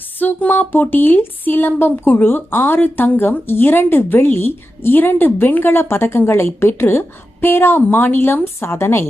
சுக்மா போட்டியில் சிலம்பம் குழு ஆறு தங்கம் இரண்டு வெள்ளி இரண்டு வெண்கல பதக்கங்களை பெற்று பேரா மாநிலம் சாதனை.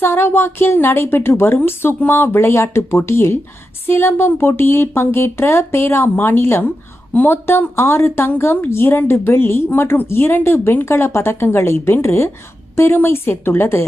சரவாக்கில் நடைபெற்று வரும் சுக்மா விளையாட்டுப் போட்டியில் சிலம்பம் போட்டியில் பங்கேற்ற பேரா மாநிலம் மொத்தம் ஆறு தங்கம் இரண்டு வெள்ளி மற்றும் இரண்டு வெண்கல பதக்கங்களை வென்று பெருமை சேர்த்துள்ளது.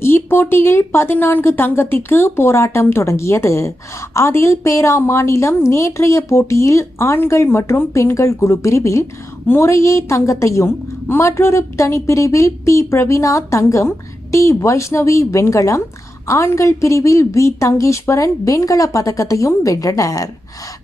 இப்போட்டியில் பதினான்கு தங்கத்திற்கு போராட்டம் தொடங்கியது. அதில் பேரா மாநிலம் நேற்றைய போட்டியில் ஆண்கள் மற்றும் பெண்கள் குழு பிரிவில் முறையே தங்கத்தையும் மற்றொரு தனிப்பிரிவில் பி. பிரவீனா தங்கம் டி. வைஷ்ணவி வெண்கலம் ஆண்கள் பிரிவில் வி. தங்கேஸ்வரன் வெண்கல பதக்கத்தையும் வென்றனர்.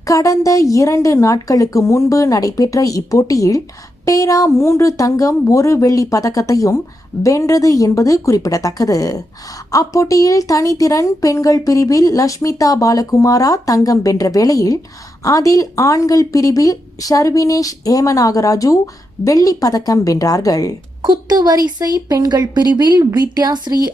கடந்த இரண்டு நாட்களுக்கு முன்பு நடைபெற்ற இப்போட்டியில் பேரா மூன்று தங்கம் ஒரு வெள்ளி பதக்கத்தையும் வென்றது என்பது குறிப்பிடத்தக்கது. அப்போட்டியில் தனித்திறன் பெண்கள் பிரிவில் லஷ்மிதா பாலகுமாரா தங்கம் வென்ற வேளையில் அதில் ஆண்கள் பிரிவில் ஷர்வினேஷ் ஏமநாகராஜு வெள்ளி பதக்கம் வென்றார்கள். குத்து வரிசை பெண்கள் பிரிவில் வித்யாஸ்ரீ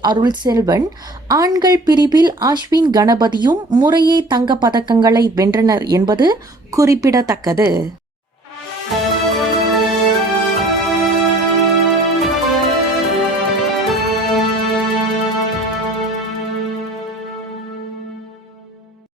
அருள் செல்வன் ஆண்கள் பிரிவில் அஸ்வின் கணபதியும் முறையே தங்க பதக்கங்களை வென்றனர் என்பது குறிப்பிடத்தக்கது.